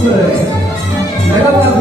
हंसले लगातार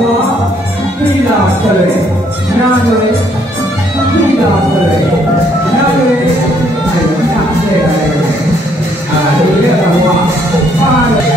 क्रीडा करे ज्ञानले क्रीडा करे ज्ञानले ज्ञानले Hallelujah.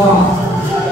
啊，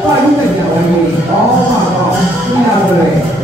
大一点点而已，哦，好，这样子嘞。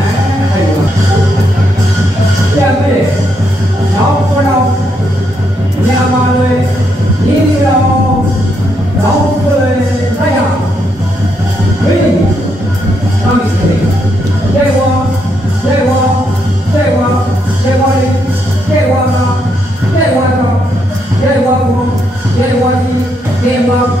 Tema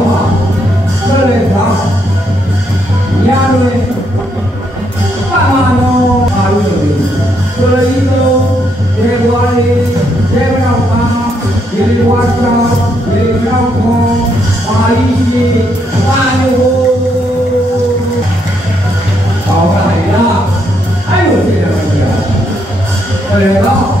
Play.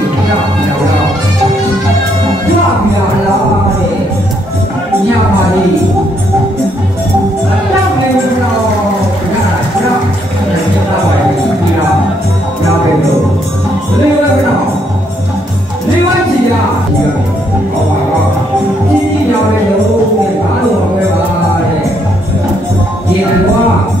Iya.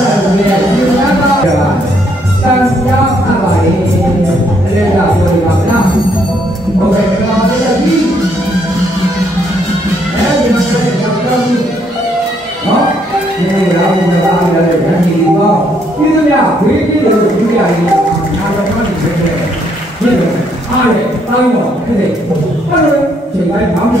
상의모 그대 오늘 저희가 마음을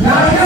나이가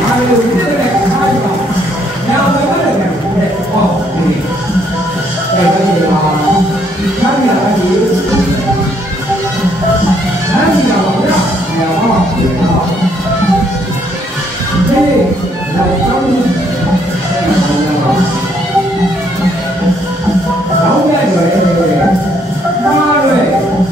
맞아요.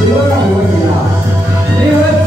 谁问你问题了？谁问？